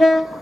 Yeah.